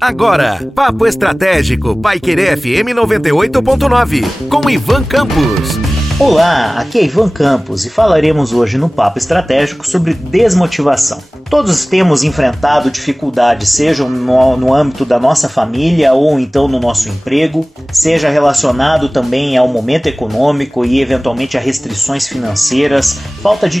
Agora, Papo Estratégico, Paiquerê FM 98.9, com Ivan Campos. Olá, aqui é Ivan Campos e falaremos hoje no Papo Estratégico sobre desmotivação. Todos temos enfrentado dificuldades, sejam no, no, âmbito da nossa família ou então no nosso emprego, seja relacionado também ao momento econômico e eventualmente a restrições financeiras, falta de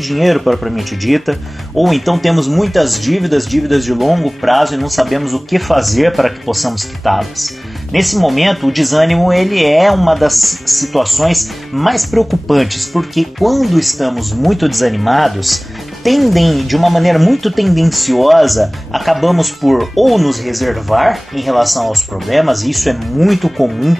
dinheiro propriamente dita, ou então temos muitas dívidas, dívidas de longo prazo e não sabemos o que fazer para que possamos quitá-las. Nesse momento, o desânimo ele é uma das situações mais preocupantes, porque quando estamos muito desanimados, tendem de uma maneira muito tendenciosa, acabamos por ou nos reservar em relação aos problemas, e isso é muito comum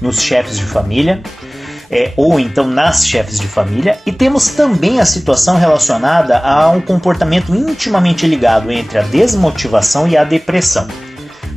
nos chefes de família, é, ou então nas chefes de família, e temos também a situação relacionada a um comportamento intimamente ligado entre a desmotivação e a depressão.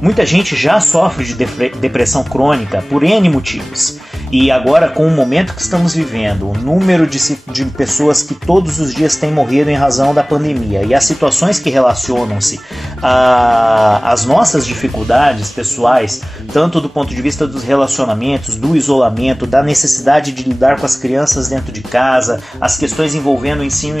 Muita gente já sofre de depressão crônica por N motivos. E agora, com o momento que estamos vivendo, o número de, de pessoas que todos os dias têm morrido em razão da pandemia e as situações que relacionam-se às nossas dificuldades pessoais, tanto do ponto de vista dos relacionamentos, do isolamento, da necessidade de lidar com as crianças dentro de casa, as questões envolvendo o ensino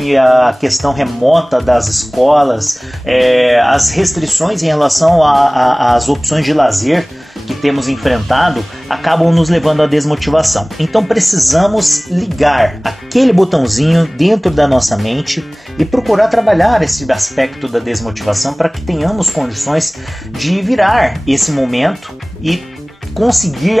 e a questão remota das escolas, é, as restrições em relação às opções de lazer que temos enfrentado acabam nos levando à desmotivação. Então precisamos ligar aquele botãozinho dentro da nossa mente e procurar trabalhar esse aspecto da desmotivação para que tenhamos condições de virar esse momento e conseguir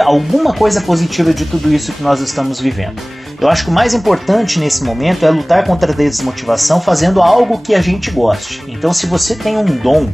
alguma coisa positiva de tudo isso que nós estamos vivendo. Eu acho que o mais importante nesse momento é lutar contra a desmotivação fazendo algo que a gente goste. Então, se você tem um dom,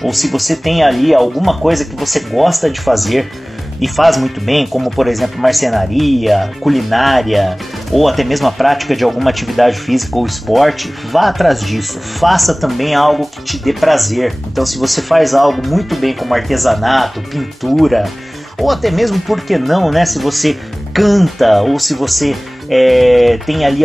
ou se você tem ali alguma coisa que você gosta de fazer e faz muito bem, como por exemplo marcenaria, culinária ou até mesmo a prática de alguma atividade física ou esporte, vá atrás disso. Faça também algo que te dê prazer. Então, se você faz algo muito bem como artesanato, pintura, ou até mesmo, por que não, né? Se você canta ou se você é, tem ali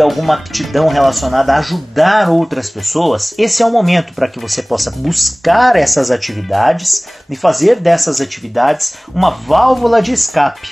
alguma aptidão relacionada a ajudar outras pessoas, esse é o momento para que você possa buscar essas atividades e fazer dessas atividades uma válvula de escape.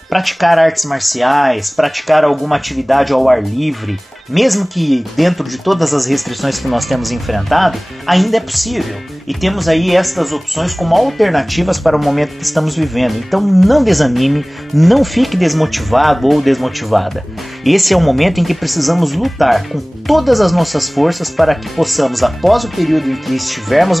Praticar artes marciais, praticar alguma atividade ao ar livre, mesmo que dentro de todas as restrições que nós temos enfrentado, ainda é possível. E temos aí estas opções como alternativas para o momento que estamos vivendo. Então não desanime, não fique desmotivado ou desmotivada. Esse é o momento em que precisamos lutar com todas as nossas forças para que possamos, após o período em que estivermos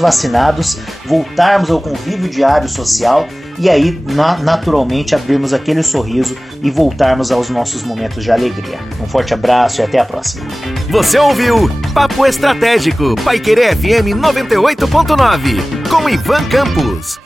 vacinados, voltarmos ao convívio diário social e aí na, naturalmente abrirmos aquele sorriso e voltarmos aos nossos momentos de alegria. Um forte abraço e até a próxima. Você ouviu Papo Estratégico, Paiquerê FM 98.9, com Ivan Campos.